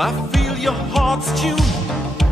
I feel your heart's tune.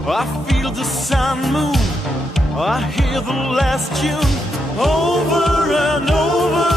I feel the sun move. I hear the last tune over and over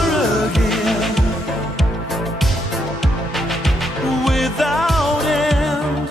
again. Without end.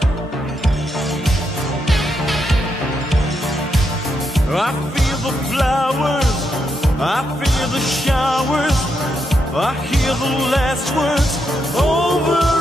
I feel the flowers. I feel the showers. I hear the last words over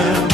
shaping,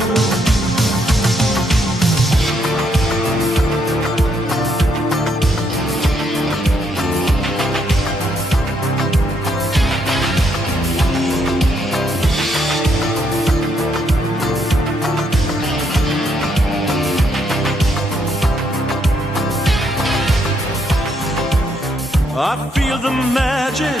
I feel the magic.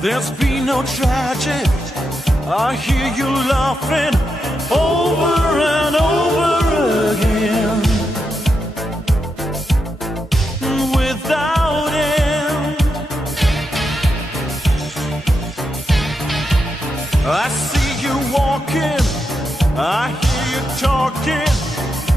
There's been no tragic. I hear you laughing over and over again. Without end. I see you walking. I hear you talking.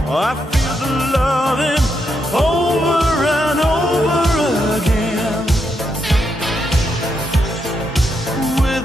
I feel the loving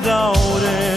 Without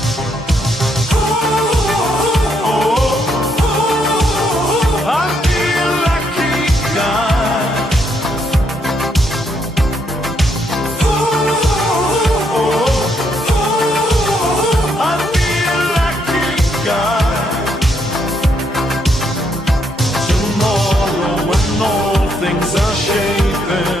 things are shaping,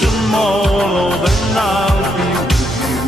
tomorrow then I'll be with you.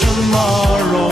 Tomorrow